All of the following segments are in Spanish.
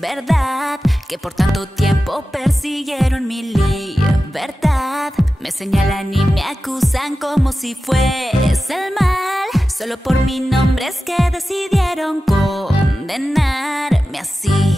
verdad que por tanto tiempo persiguieron mi libertad. Me señalan y me acusan como si fuese el mal. Solo por mi nombre es que decidieron condenarme así.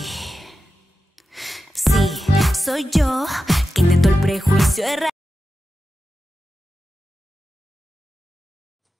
Sí, soy yo que intento el prejuicio errar.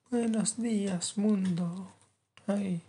Buenos días, mundo. Ay,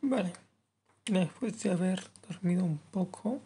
vale. Después de haber dormido un poco,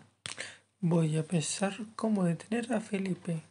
voy a pensar cómo detener a Felipe.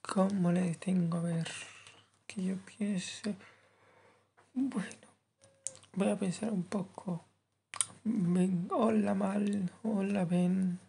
¿Cómo le detengo? A ver, que yo piense. Bueno, voy a pensar un poco. Ven, hola mal, hola ven.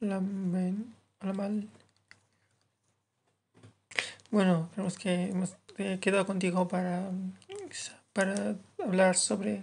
Hola ven, hola mal. Bueno, tenemos que hemos he quedado contigo para, para hablar sobre,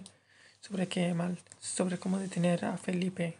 sobre qué mal, sobre cómo detener a Felipe.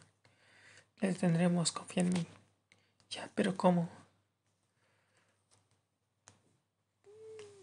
Le detendremos, confía en mí. Ya, pero ¿cómo?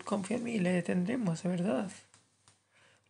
Confía en mí, le detendremos, de verdad.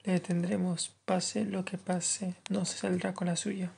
Le detendremos, pase lo que pase, no se saldrá con la suya.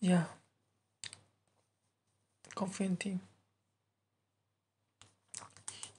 Ya. Confío en ti.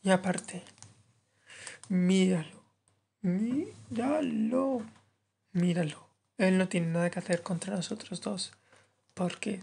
Y aparte, míralo, míralo, míralo. Él no tiene nada que hacer contra nosotros dos, porque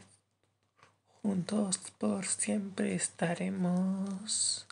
juntos por siempre estaremos.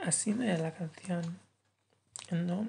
Así no era la canción. ¿No?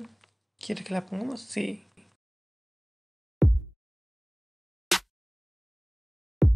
¿Quiere que la pongamos? Sí.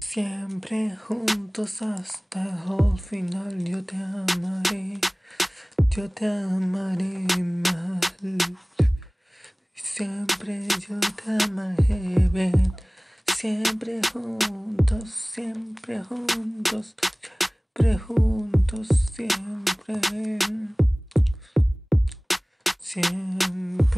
Siempre juntos hasta el final yo te amaré, yo te amaré mal. Siempre yo te amaré bien, siempre juntos, siempre juntos, siempre juntos, siempre.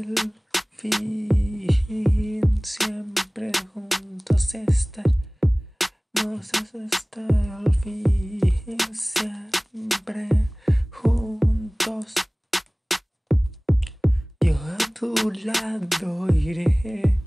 El fin, siempre juntos estaremos hasta el fin, siempre juntos. Yo a tu lado iré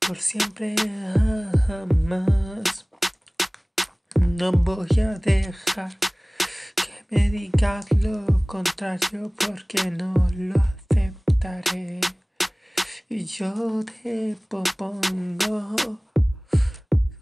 por siempre jamás. No voy a dejar que me digas lo contrario porque no lo Y yo te propongo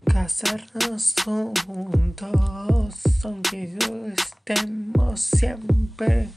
casarnos juntos, aunque yo estemos siempre,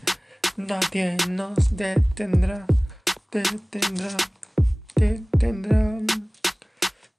nadie nos detendrá, detendrá, detendrá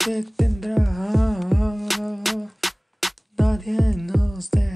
detendrá, nadie nos detendrá.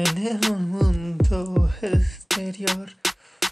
En el mundo exterior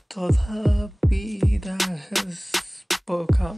toda vida es poca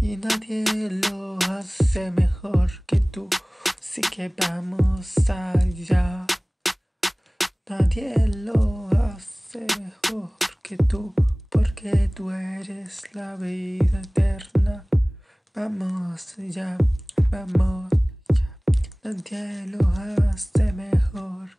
y nadie lo hace mejor que tú, así que vamos allá. Nadie lo hace mejor que tú, porque tú eres la vida eterna. Vamos ya, vamos Nadie lo hace mejor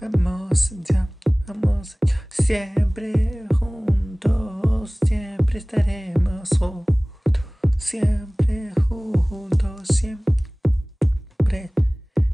Vamos ya, vamos Siempre juntos, siempre estaremos juntos. Siempre juntos, siempre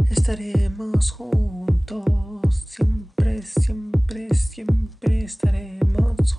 estaremos juntos. Siempre, siempre, siempre estaremos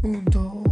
juntos.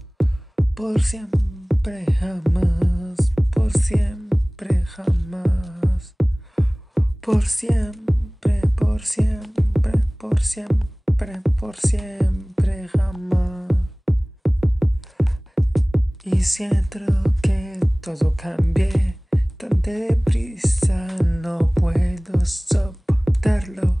Todo cambie tan deprisa, no puedo soportarlo,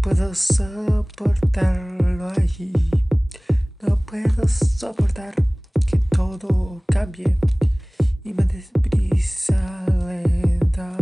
puedo soportarlo allí, no puedo soportar que todo cambie y me deprisa le da.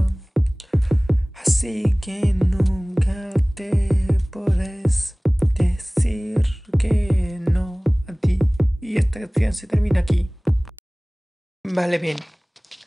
Así que nunca te puedes decir que no a ti. Y esta canción se termina aquí. Vale, bien.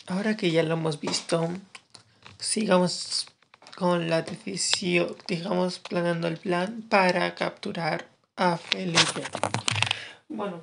Ahora que ya lo hemos visto, sigamos con la decisión, digamos, planeando el plan para capturar a Felipe. Bueno,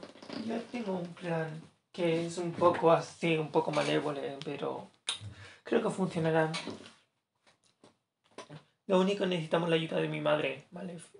yo tengo un plan que es un poco así, un poco malévolo, pero creo que funcionará. Lo único necesitamos la ayuda de mi madre,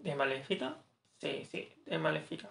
¿de Maléfica? Sí, sí, de Maléfica.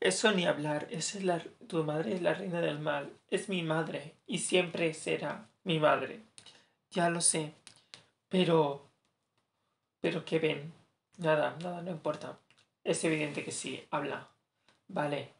Eso ni hablar, esa es la, tu madre es la reina del mal, es mi madre y siempre será mi madre. Ya lo sé, pero... Pero ¿qué ven? Nada, nada, no importa. Es evidente que sí, habla. Vale.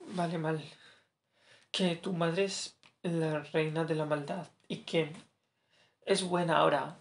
Vale, mal. Que tu madre es la reina de la maldad y que es buena ahora.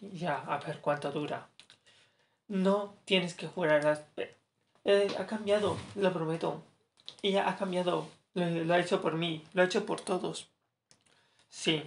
Ya, a ver cuánto dura. No tienes que jurar. Eh, ha cambiado, lo prometo. Ella ha cambiado. Lo, ha hecho por mí. Lo ha hecho por todos. Sí.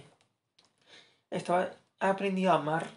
Estaba, ha aprendido a amar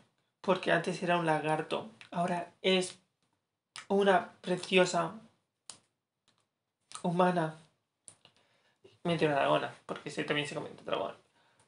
porque antes era un lagarto. Ahora es una preciosa humana. Mente una dragona, porque se, también se comenta dragón.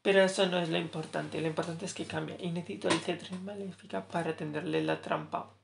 Pero eso no es lo importante. Lo importante es que cambie. Y necesito el cetro maléfica para tenderle la trampa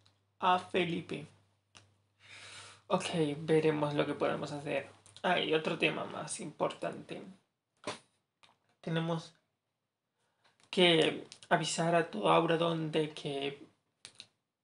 a Felipe. Ok, veremos lo que podemos hacer. Hay otro tema más importante. Tenemos que avisar a todo Auradon de que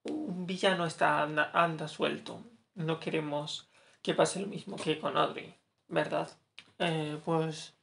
un villano está anda, suelto. No queremos que pase lo mismo que con Audrey, ¿verdad? Eh, pues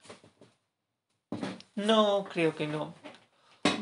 no creo que no.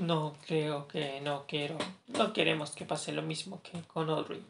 No creo que no quiero. No queremos que pase lo mismo que con Audrey.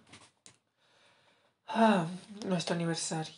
Ah, nuestro aniversario.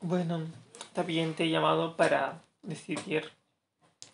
Bueno, también te he llamado para decidir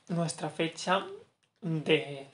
nuestra fecha de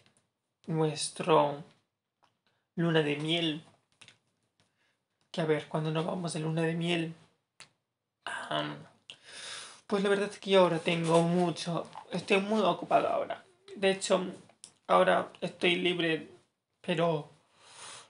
nuestro luna de miel. Que a ver, cuando nos vamos de luna de miel? pues la verdad es que yo ahora tengo mucho. Estoy muy ocupado ahora. De hecho, ahora estoy libre, pero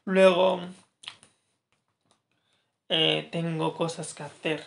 luego eh, tengo cosas que hacer.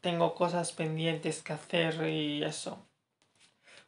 Tengo cosas pendientes que hacer y eso.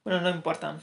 Bueno, no importa.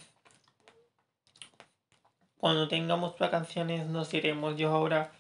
Cuando tengamos vacaciones nos iremos. Yo ahora,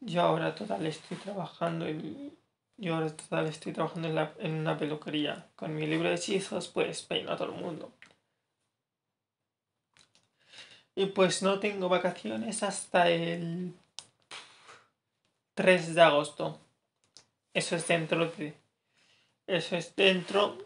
yo ahora total estoy trabajando y yo ahora total estoy trabajando en, la, en una peluquería. Con mi libro de hechizos, pues peino a todo el mundo. Y pues no tengo vacaciones hasta el 3 de agosto. Eso es dentro de. Eso es dentro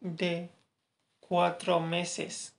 de cuatro meses.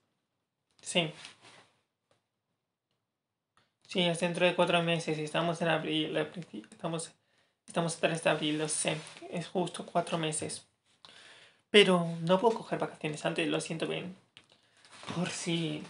Sí. Sí, es dentro de cuatro meses. Estamos en abril. Estamos, estamos 3 de abril, lo sé. Es justo cuatro meses. Pero no puedo coger vacaciones antes, lo siento bien. Por si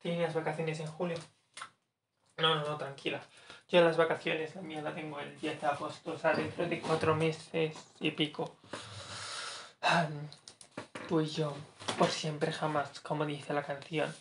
tienes vacaciones en julio. No, no, no, tranquila. Yo las vacaciones, la mía la tengo el 10 de agosto, o sea, dentro de cuatro meses y pico. tú y yo, por siempre jamás, como dice la canción.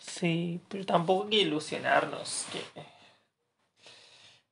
Sí, pero tampoco hay que ilusionarnos, que,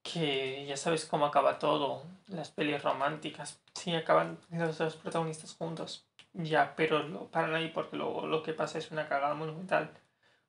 que ya sabes cómo acaba todo, las pelis románticas. Sí, acaban los dos protagonistas juntos. Ya, pero para nadie porque luego lo que pasa es una cagada monumental.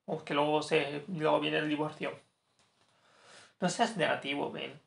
O que luego, se, luego viene el divorcio. No seas negativo, ven.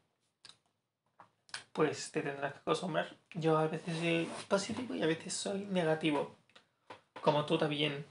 Pues te tendrás que acostumbrar. Yo a veces soy positivo y a veces soy negativo. Como tú también.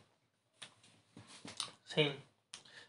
Sí.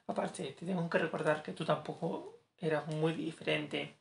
Aparte, te tengo que recordar que tú tampoco eras muy diferente.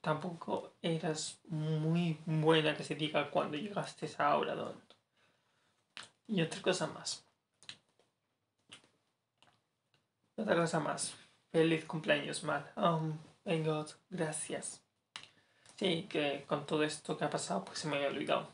Tampoco eras muy buena que se diga cuando llegaste a Auradon. Y otra cosa más. Otra cosa más feliz cumpleaños, Mal. Oh, my God, gracias. Sí, que con todo esto que ha pasado, pues se me había olvidado.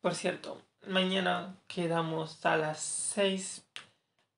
Por cierto, mañana quedamos a las 6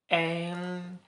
en...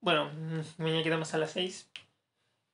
Bueno, mañana quedamos a las 6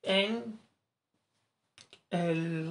en el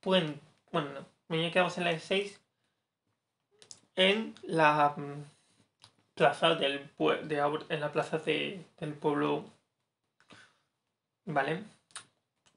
puente. Bueno, no, mañana quedamos en las 6 en la plaza del de, en la plaza de, del pueblo. ¿Vale?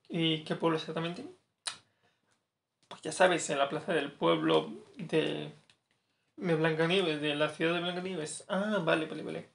¿Y qué pueblo exactamente? Pues ya sabes, en la plaza del pueblo de, de Blancanieves, de la ciudad de Blancanieves. Ah, vale, vale, vale.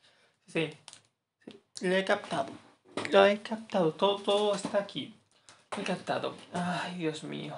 Sí, sí. Lo he captado. Lo he captado. Todo, todo está aquí. Lo he captado. Ay, Dios mío.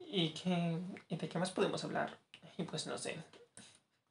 ¿Y, qué, ¿Y de qué más podemos hablar? Y pues no sé.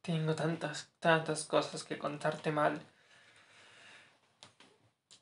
Tengo tantas, tantas cosas que contarte mal.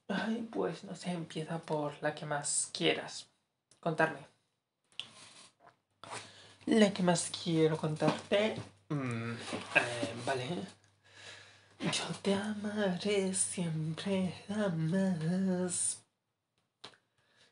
Ay, pues no sé, empieza por la que más quieras contarme. La que más quiero contarte. Mm, eh, vale. Yo te amaré siempre, jamás.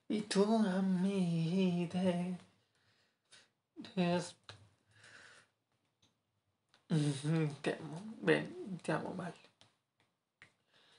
Y tú a mí te. Te amo, ven, te amo mal.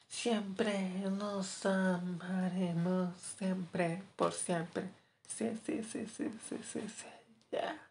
Siempre nos amaremos, siempre, por siempre. Sí, sí, sí, sí, sí, sí, sí. Ya.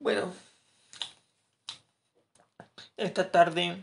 Bueno, esta tarde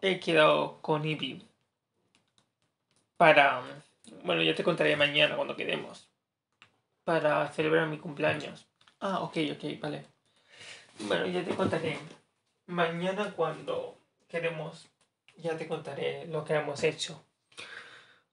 he quedado con Ivy para, bueno, ya te contaré mañana cuando quedemos, para celebrar mi cumpleaños. Ah, ok, ok, vale. Bueno, ya te contaré mañana cuando queremos ya te contaré lo que hemos hecho.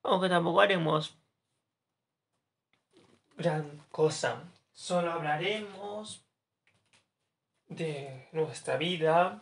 Aunque tampoco haremos gran cosa. Solo hablaremos de nuestra vida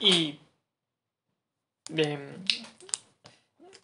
y de,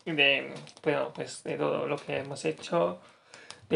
de bueno, pues de todo lo que hemos hecho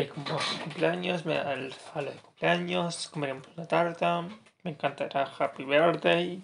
cumpleaños, me el regalo de cumpleaños, comeremos una tarta, me encantará Happy Birthday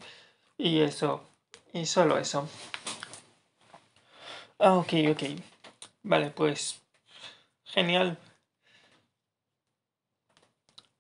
y eso y solo eso. Ah, ok, ok. Vale, pues. Genial.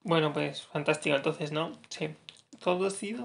Bueno, pues fantástico entonces, ¿no? Sí. Todo ha sido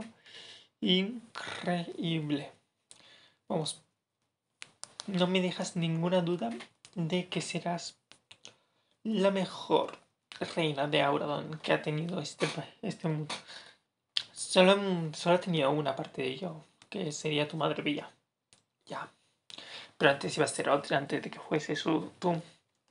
increíble. Vamos. No me dejas ninguna duda de que serás la mejor reina de Auradon que ha tenido este, este mundo. Solo, solo tenía una parte de ello que sería tu madre villa. Ya. Pero antes iba a ser otra, antes de que fuese su.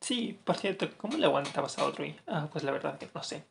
Sí, por cierto, ¿cómo le aguantabas a otro? Ah, pues la verdad que no sé.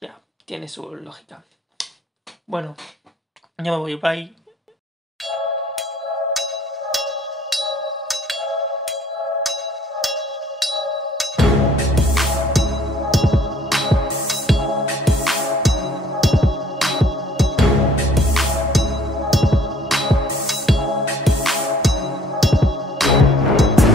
Ya, tiene su lógica. Bueno, ya me voy, bye.